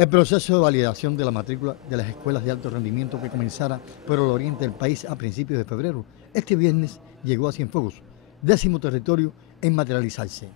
El proceso de validación de la matrícula de las escuelas de alto rendimiento que comenzara por el oriente del país a principios de febrero, este viernes llegó a Cienfuegos, décimo territorio en materializarse.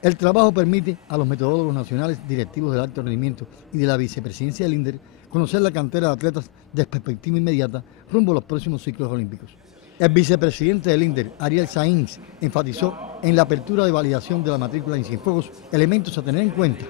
El trabajo permite a los metodólogos nacionales directivos del alto rendimiento y de la vicepresidencia del INDER conocer la cantera de atletas de perspectiva inmediata rumbo a los próximos ciclos olímpicos. El vicepresidente del INDER, Ariel Sainz, enfatizó en la apertura de validación de la matrícula en Cienfuegos elementos a tener en cuenta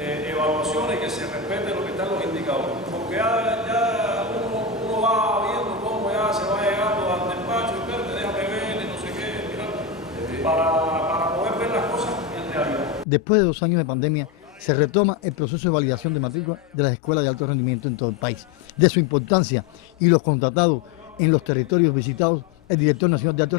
evaluaciones, que se respete lo que están los indicadores. Porque ya, ya uno, uno, va viendo cómo ya se va llegando al despacho, verde, déjame ver, y no sé qué, para, para poder ver las cosas en realidad. Después de dos años de pandemia, se retoma el proceso de validación de matrícula de las escuelas de alto rendimiento en todo el país. De su importancia y los contratados en los territorios visitados, el director nacional de alto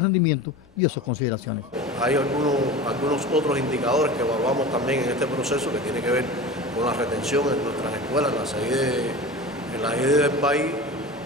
rendimiento dio sus consideraciones. Hay algunos, algunos otros indicadores que evaluamos también en este proceso que tiene que ver con la retención en nuestras escuelas, en la sede, en la sede del país.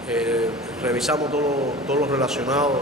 Eh, revisamos todo, todo lo relacionado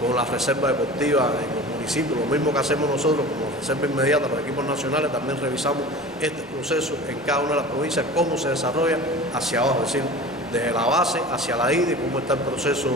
con las reservas deportivas en los municipios, lo mismo que hacemos nosotros como reserva inmediata para equipos nacionales, también revisamos este proceso en cada una de las provincias, cómo se desarrolla hacia abajo, es decir, desde la base hacia la IDE, cómo está el proceso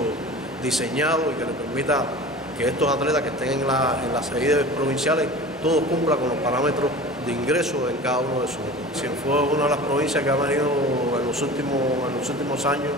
diseñado y que le permita que estos atletas que estén en, la, en las sedes provinciales todos cumplan con los parámetros de ingreso en cada uno de sus fue una de las provincias que ha venido en los últimos, en los últimos años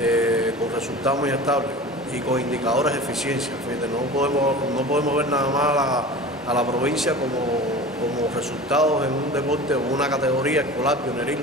eh, con resultados muy estables y con indicadores de eficiencia. no, podemos, no podemos ver nada más a la, provincia como, como, resultados en un deporte o una categoría escolar, pioneril,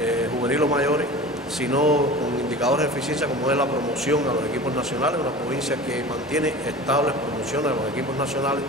eh, juvenil o mayores, sino con indicadores de eficiencia como es la promoción a los equipos nacionales, una provincia que mantiene estables promociones a los equipos nacionales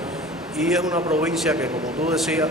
y es una provincia que, como tú decías,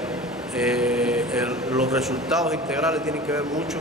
eh, los resultados integrales tienen que ver mucho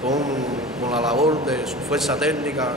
con, la labor de su fuerza técnica,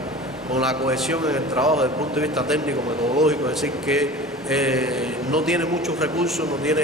con la cohesión en el trabajo desde el punto de vista técnico, metodológico, es decir, que eh, no tiene muchos recursos, no tiene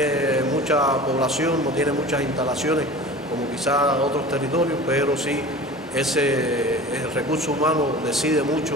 mucha población, no tiene muchas instalaciones como quizás otros territorios, pero sí ese el recurso humano decide mucho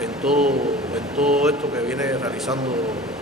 en todo, en todo esto que viene realizando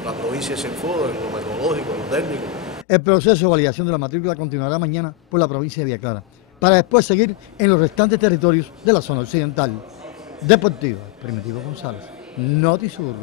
la provincia de Cienfuegos, en lo metodológico, en lo técnico. El proceso de validación de la matrícula continuará mañana por la provincia de Villa Clara, para después seguir en los restantes territorios de la zona occidental. Deportiva, Primitivo González, Notisur.